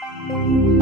Música